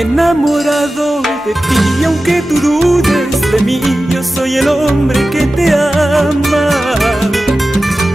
enamorado de ti, aunque tú dudes de mí, yo soy el hombre que te ama.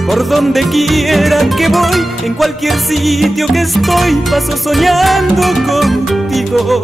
Por donde quiera que voy, en cualquier sitio que estoy, paso soñando contigo.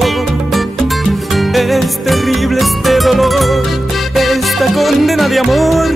Es terrible este dolor, esta condena de amor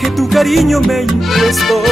que tu cariño me impuesto.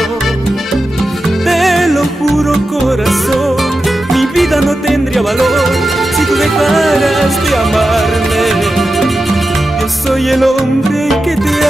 Te lo juro corazón, mi vida no tendría valor de amarme. Yo soy el hombre que te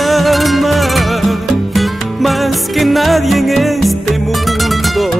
ama más que nadie en este mundo,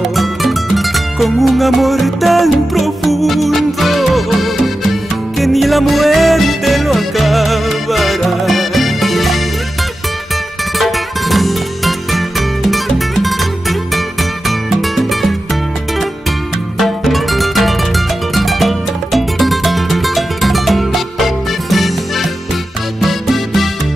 con un amor tan profundo que ni la muerte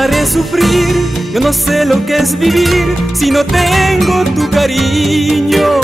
amaré sufrir, yo no sé lo que es vivir si no tengo tu cariño.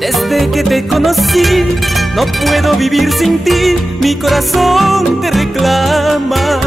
Desde que te conocí, no puedo vivir sin ti, mi corazón te reclama.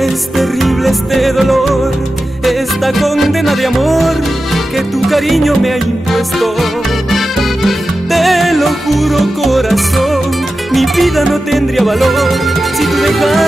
Es terrible este dolor, esta condena de amor que tu cariño me ha impuesto. Te lo juro corazón, mi vida no tendría valor si tú dejaras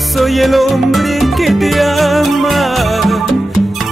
Soy el hombre que te ama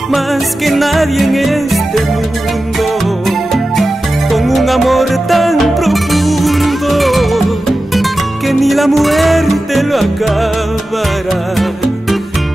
más que nadie en este mundo, con un amor tan profundo que ni la muerte lo acabará,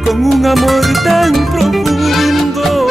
con un amor tan profundo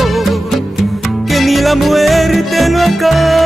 que ni la muerte lo acabará.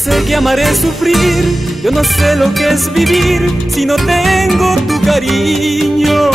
Sé que amaré sufrir, yo no sé lo que es vivir si no tengo tu cariño.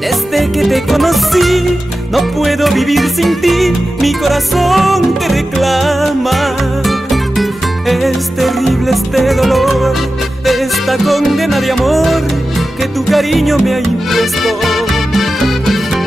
Desde que te conocí, no puedo vivir sin ti, mi corazón te reclama. Es terrible este dolor, esta condena de amor que tu cariño me ha impuesto.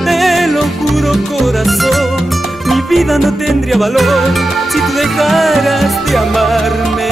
Te lo juro corazón, mi vida no tendría valor si tú dejaras de amarme.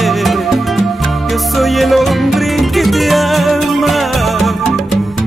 Yo soy el hombre que te ama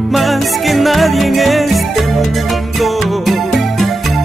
más que nadie en este mundo,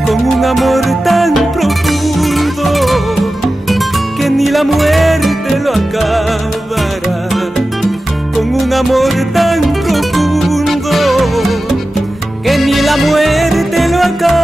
con un amor tan profundo que ni la muerte lo acabará, con un amor tan profundo que ni la muerte lo acabará.